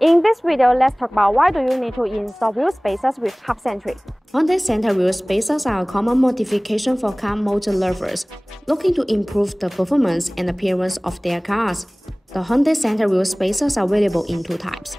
In this video, let's talk about why do you need to install wheel spacers with hub centric. Hyundai Santa wheel spacers are a common modification for car motor lovers looking to improve the performance and appearance of their cars. The Hyundai Santa wheel spacers are available in two types,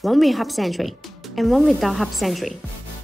one with hub centric and one without hub centric.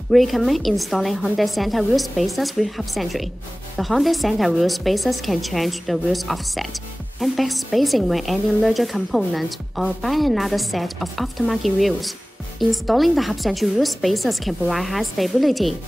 We recommend installing Hyundai Santa wheel spacers with hub centric. The Hyundai Santa wheel spacers can change the wheel's offset and back spacing when adding larger component or buy another set of aftermarket wheels. Installing the hub-centric wheel spacers can provide high stability.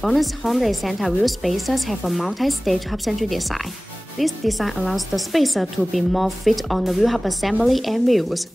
BONOSS Hyundai Santa wheel spacers have a multi-stage hub-centric design. This design allows the spacer to be more fit on the wheel hub assembly and wheels,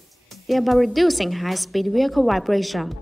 thereby reducing high-speed vehicle vibration.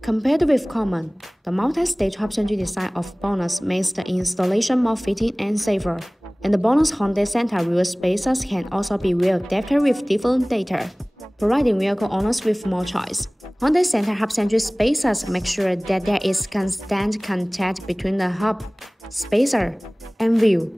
Compared with common, the multi-stage hub-centric design of BONOSS makes the installation more fitting and safer and the BONOSS Hyundai Santa wheel spacers can also be well adapted with different data, providing vehicle owners with more choice. Hyundai Santa hub-centric spacers make sure that there is constant contact between the hub, spacer, and wheel,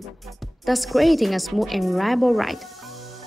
thus creating a smooth and reliable ride.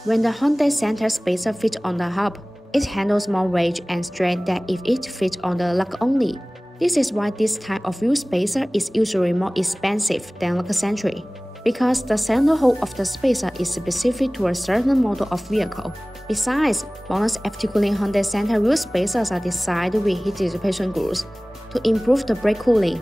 When the Hyundai Santa spacer fits on the hub, it handles more weight and strength than if it fits on the lug only. This is why this type of wheel spacer is usually more expensive than lug-centric because the center hole of the spacer is specific to a certain model of vehicle. Besides, BONOSS FT-Cooling Hyundai Santa wheel spacers are designed with heat dissipation grooves to improve the brake cooling,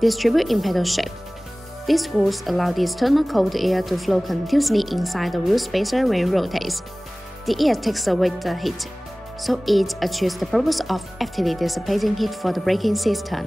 distribute in pedal shape. These grooves allow the external cold air to flow continuously inside the wheel spacer when it rotates. The air takes away the heat, so it achieves the purpose of actively dissipating heat for the braking system.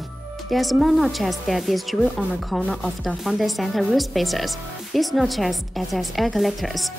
There are small notches that distribute on the corner of the Hyundai Santa wheel spacers. These notches act as air collectors,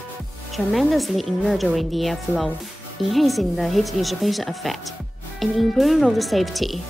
tremendously enlarging the airflow, enhancing the heat dissipation effect, and improving road safety.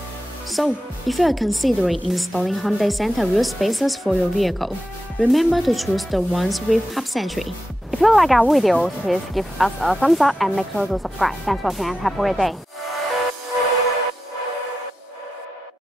So, if you are considering installing Hyundai Santa wheel spacers for your vehicle, remember to choose the ones with hub centric. If you like our videos, please give us a thumbs up and make sure to subscribe. Thanks for watching and have a great day.